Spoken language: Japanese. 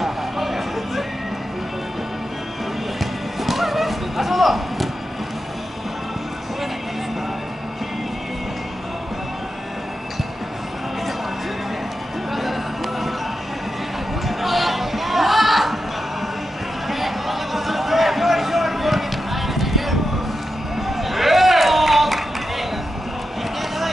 ha ha ha.